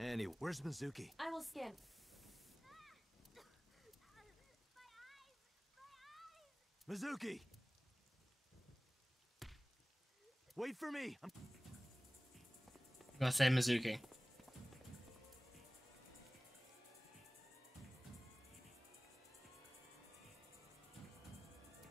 Anyway, where's Mizuki? I will scan. Mizuki! Wait for me! I'm I'm gonna say Mizuki.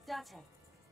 Date.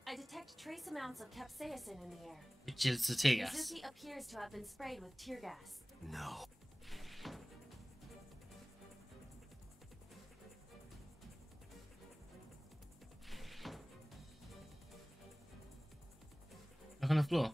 I detect trace amounts of capsaicin in the air. Which is the tear gas. Mizuki appears to have been sprayed with tear gas. No. Floor.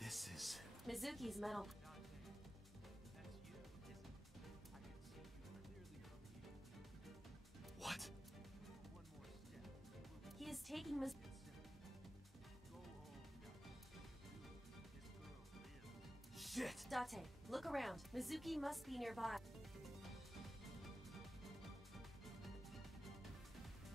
This is... Mizuki's metal. What? He is taking Miz. Shit! Date, look around. Mizuki must be nearby.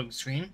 Holding screen.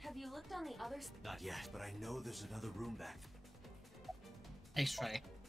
Have you looked on the other s- Not yet, but I know there's another room back. X-ray. There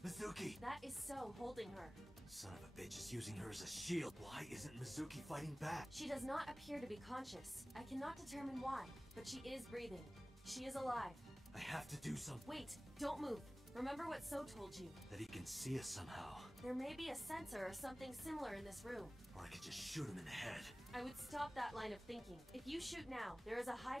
Mizuki! That is so holding her. Son of a bitch is using her as a shield. Why isn't Mizuki fighting back? She does not appear to be conscious. I cannot determine why, but she is breathing. She is alive. I have to do something. Wait, don't move. Remember what So told you. That he can see us somehow. There may be a sensor or something similar in this room. Or I could just shoot him in the head. I would stop that line of thinking. If you shoot now, there is a high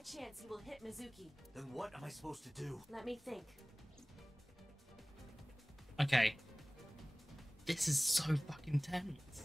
chance he will hit Mizuki. Then what am I supposed to do? Let me think. Okay. This is so fucking tense.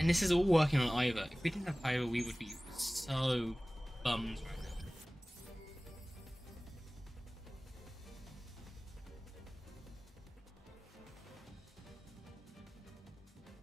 And this is all working on Aiba. If we didn't have Aiba, we would be so bummed right now.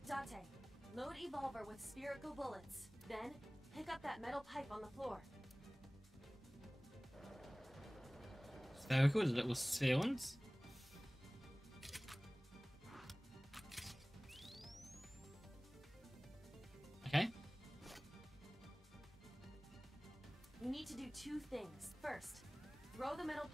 Date, load Evolver with spherical bullets. Then, pick up that metal pipe on the floor. Spherical, the little sphere ones.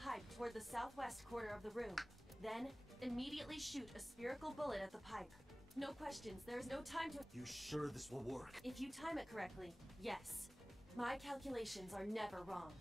Pipe toward the southwest corner of the room. Then, immediately shoot a spherical bullet at the pipe. No questions, there is no time to. You sure this will work? If you time it correctly, yes. My calculations are never wrong.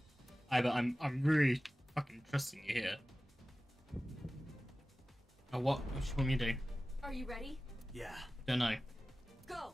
Aiba, I'm I'm really fucking trusting you here. Oh, what? What do you want me to do? Are you ready? Yeah. Don't know. Go!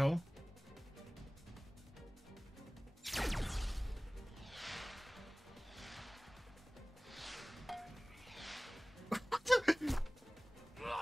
Control.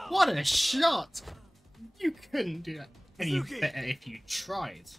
What a shot! You couldn't do that any Mizuki! better if you tried.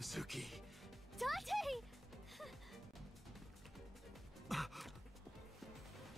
Mizuki! Dante!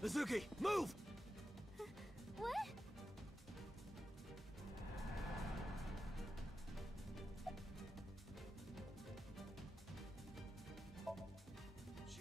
Mizuki, move!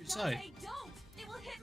So, Dante, don't! It will hit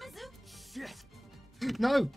Shit! no!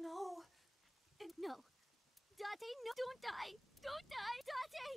No! No. Dante, no, don't die! Don't die, Dante!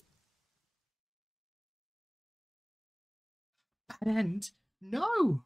Bad end. No!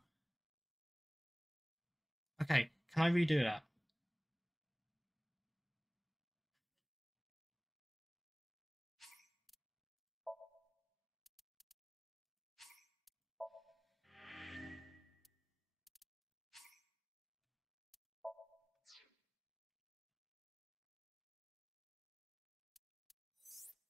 Okay, can I redo that?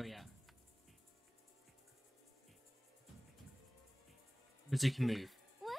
Oh yeah. Mizuki move. What?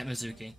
At Mizuki.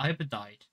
Aiba died.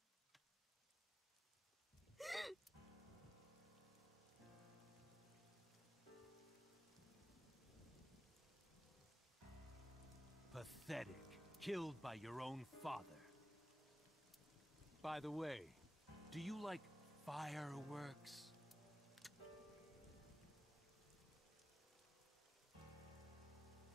Pathetic. Killed by your own father. By the way, do you like fireworks?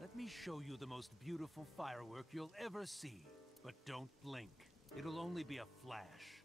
Let me show you the most beautiful firework you'll ever see. But don't blink. It'll only be a flash.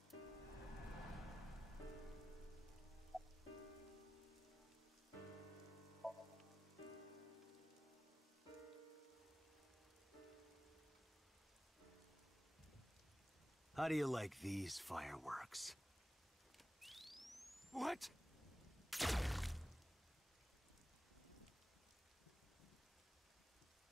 How do you like these fireworks? What?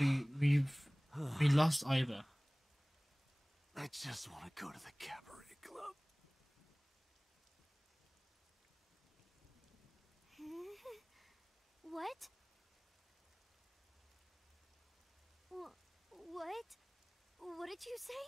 We we've we lost either. I just want to go to the cabaret club. What? Wh- What? What did you say?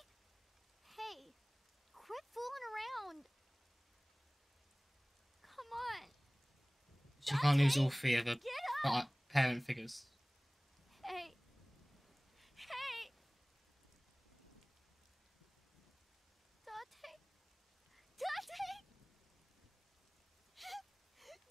Hey, quit fooling around. Come on. She can't lose all three of her parent figures. Hey. Hey. Dante. Dante.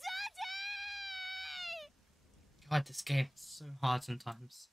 Dante. God, this game is so hard sometimes.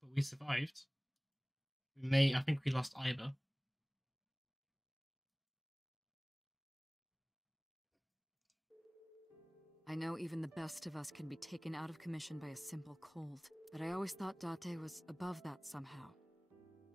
But we survived. We may, I think we lost Aiba. I know even the best of us can be taken out of commission by a simple cold, but I always thought Date was above that somehow.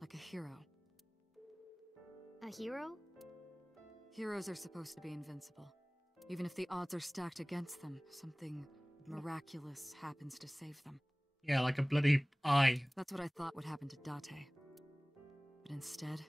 Like a hero. A hero? Heroes are supposed to be invincible. Even if the odds are stacked against them, something miraculous happens to save them. Yeah, like a bloody eye. That's what I thought would happen to Date. But instead,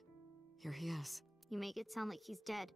here he is. You make it sound like he's dead.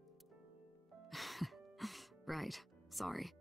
right. Sorry.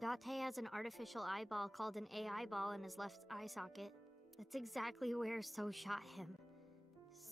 Date has an artificial eyeball called an AI ball in his left eye socket. That's exactly where So shot him.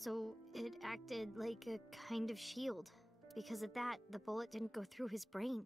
So it acted like a kind of shield. Because of that, the bullet didn't go through his brain.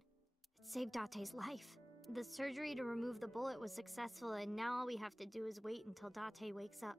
It saved Date's life. The surgery to remove the bullet was successful, and now all we have to do is wait until Date wakes up.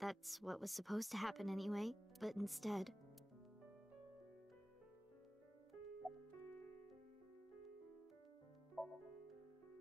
That's what was supposed to happen anyway, but instead.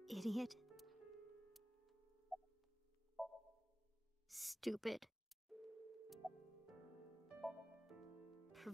Idiot. Stupid.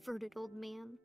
Perverted old man.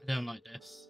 I don't like this.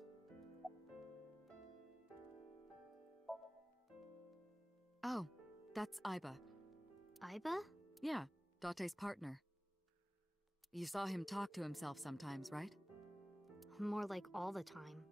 Oh, that's Aiba. Aiba? Yeah, Date's partner. You saw him talk to himself sometimes, right? More like all the time.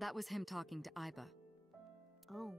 That was him talking to Aiba. Oh.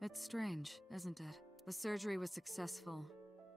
It's strange, isn't it? The surgery was successful.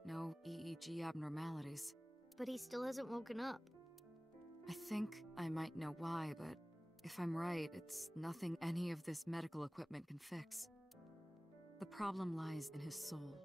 No EEG abnormalities. But he still hasn't woken up. I think I might know why, but if I'm right, it's nothing any of this medical equipment can fix. The problem lies in his soul.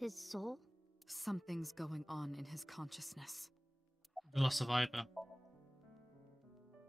His soul? Something's going on in his consciousness. The loss of Aiba.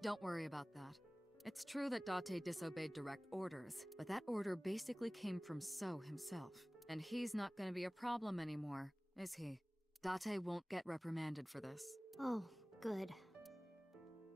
Don't worry about that. It's true that Date disobeyed direct orders, but that order basically came from So himself. And he's not gonna be a problem anymore, is he? Date won't get reprimanded for this. Oh, good.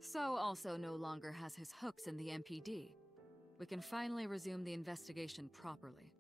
So also no longer has his hooks in the MPD. We can finally resume the investigation properly.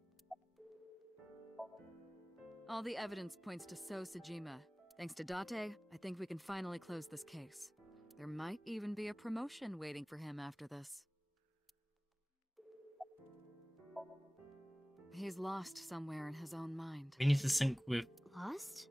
All the evidence points to So Sejima. Thanks to Date, I think we can finally close this case. There might even be a promotion waiting for him after this. He's lost somewhere in his own mind. We need to sync with Lost?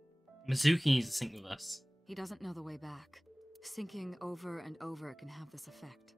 Mizuki needs to sync with us. He doesn't know the way back. Syncing over and over can have this effect.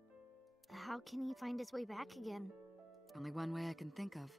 How can he find his way back again? Only one way I can think of.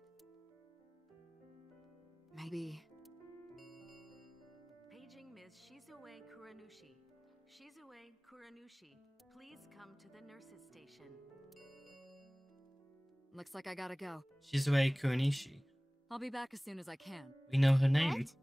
Maybe Kuranushi, please come to the nurses station. Looks like I gotta go. Shizue Kuranushi. I'll be back as soon as I can. We know her name. What?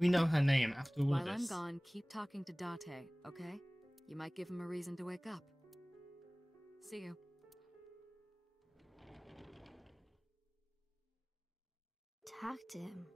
We know her name after all While of I'm gone, keep talking to Date, okay? You might give him a reason to wake up. See you. Talk to him.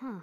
Huh.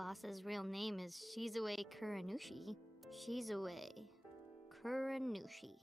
Boss's real name is Shizue Kuranushi. Shizue Kuranushi.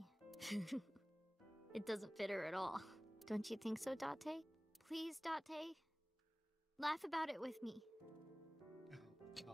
it doesn't fit her at all. Don't you think so, Date? Please, Date? Laugh about it with me. Oh.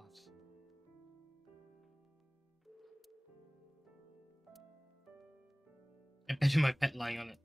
I bet you my pet lying on it.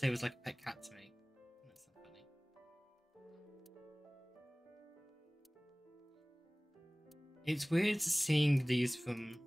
Date was like a pet cat to me. It's weird seeing these from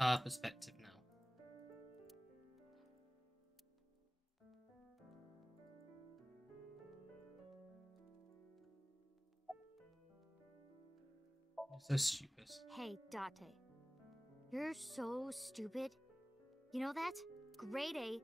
her perspective now. So stupid. Hey, Date. You're so stupid. You know that? Grade A,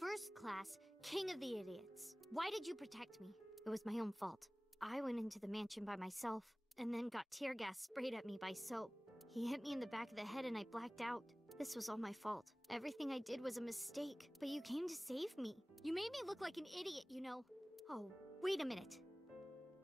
first class, king of the idiots. Why did you protect me? It was my own fault. I went into the mansion by myself, and then got tear gas sprayed at me by Soap. He hit me in the back of the head and I blacked out. This was all my fault. Everything I did was a mistake, but you came to save me. You made me look like an idiot, you know. Oh, wait a minute.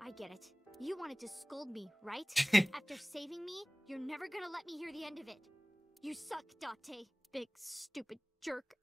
I get it. You wanted to scold me, right? After saving me, you're never gonna let me hear the end of it. You suck, Date. Big stupid jerk.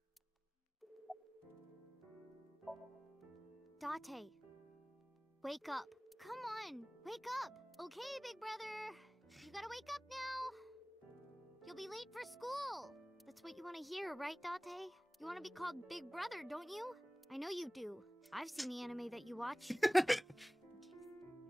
Date. Wake up. Come on, wake up. Okay, big brother. You gotta wake up now. You'll be late for school. That's what you want to hear, right, Date? You want to be called Big Brother, don't you? I know you do. I've seen the anime that you watch.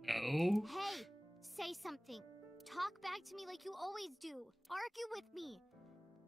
no. Hey, say something. Talk back to me like you always do. Argue with me.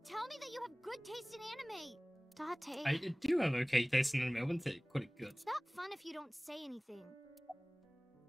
Tell me that you have good taste in anime. Date. I do have okay taste in anime. I wouldn't say quite good. It's not fun if you don't say anything.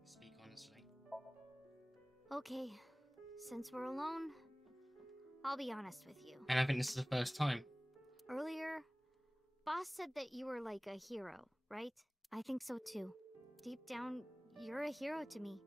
Speak honestly. Okay, since we're alone, I'll be honest with you. And I think this is the first time. Earlier, Boss said that you were like a hero, right? I think so too. Deep down, you're a hero to me.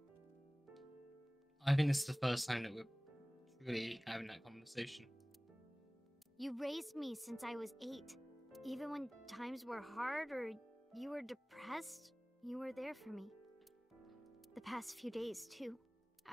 I think this is the first time that we're really having that conversation. You raised me since I was eight. Even when times were hard or you were depressed, you were there for me. The past few days, too.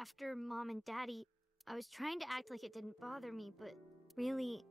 After mom and daddy, I was trying to act like it didn't bother me, but really,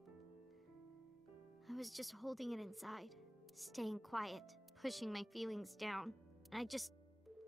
I was just holding it inside, staying quiet, pushing my feelings down. And I just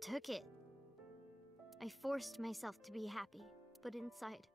took it. I forced myself to be happy, but inside,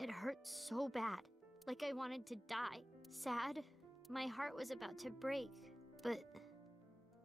it hurt so bad like I wanted to die. Sad. My heart was about to break. But.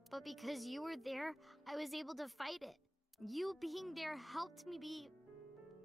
But because you were there, I was able to fight it. You being there helped me be.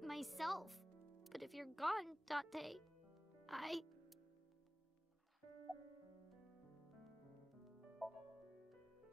myself. But if you're gone, Date, I.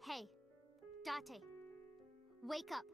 Hey, Date. Wake up.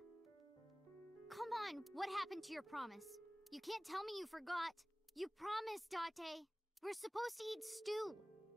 Come on, what happened to your promise? You can't tell me you forgot. You promised, Date. We're supposed to eat stew.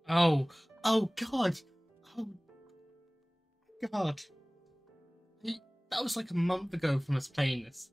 Oh, oh God. Oh, god. That was like a month ago from us playing this.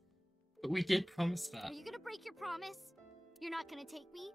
But we did promise that. Are you gonna break your promise? You're not gonna take me?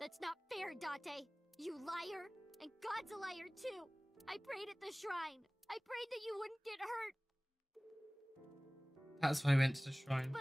That's not fair, Date. You liar! And God's a liar too! I prayed at the shrine! I prayed that you wouldn't get hurt, That's why I went to the shrine. but...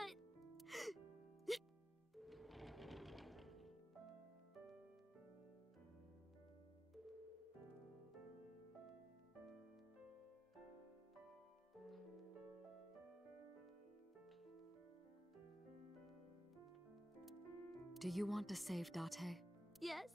Do you want to save Date? Yes?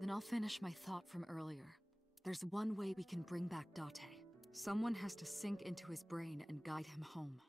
Then I'll finish my thought from earlier. There's one way we can bring back Date. Someone has to sync into his brain and guide him home.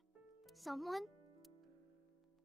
Someone?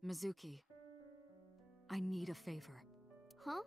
Mizuki, I need a favor. Huh?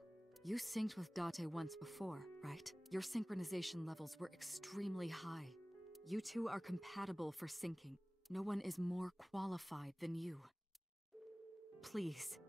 You synced with Date once before, right? Your synchronization levels were extremely high. You two are compatible for syncing. No one is more qualified than you. Please.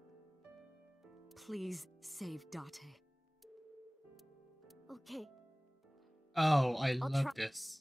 Please save Date. Okay. Oh, I I'll love this.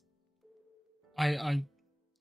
I, I,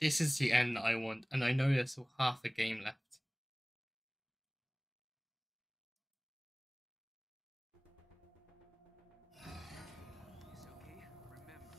this is the end that I want, and I know there's still half a game left. Mizuki, remember,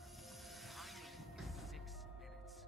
time is six minutes.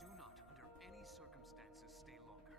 Do not, under any circumstances, stay longer.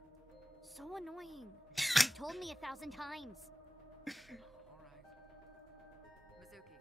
So annoying. You told me a thousand times. All right. Mizuki,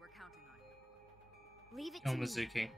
we're counting on you. Leave it Yo, to me. Mizuki. Date,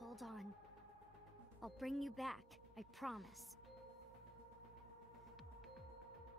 hold on. I'll bring you back. I promise.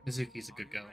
Mizuki's a good you girl.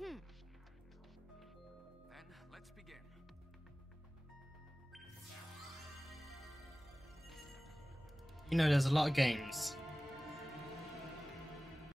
Hmm. You know, there's a lot of games